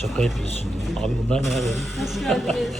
Şaka yapıyorsun. ya. Abi bunlar ne ya? Hoş geldiniz.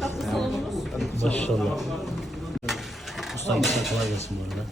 Tatlı salonumuz. Maşallah. Usta usta kolay gelsin bu arada.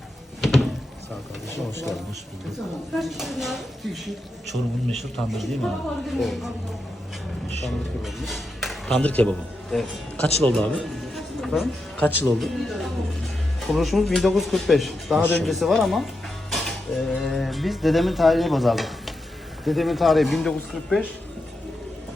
Sağ ol kardeşim. Hoş geldin. Hoş bulduk. Kaç kişi var? Çorum'un meşhur tandır değil mi abi? Tandır kebabımız. Tandır kebabı. Evet. Kaç yıl oldu abi? Efendim? Kaç yıl oldu? Kuruluşumuz 1945. Daha da öncesi var ama eee, biz dedemin tarihini baz aldık. Dedemin tarihi 1945.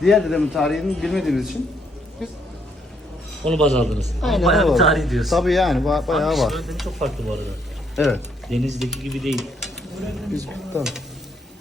Diğer dedemin tarihini bilmediğimiz için biz Onu baz aldınız. Aynen Bayağı bir oldu. tarih diyorsun. Tabii yani ba- bayağı Abi var. yöntemi çok farklı bu arada. Evet. Denizdeki gibi değil. Biz tabii.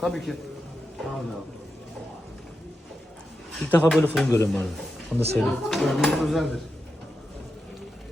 Tabii ki. Abi İlk defa böyle fırın görüyorum bu arada. Onu da söyleyeyim. Gördüğünüz özeldir.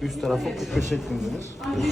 Üst tarafı 45 şeklindedir.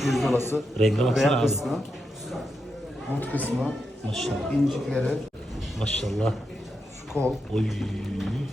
Yüzdolası. Renge baksana Beyaz abi. kısmı. Mont kısmı. Maşallah. incikleri. Maşallah. Kol. Oy.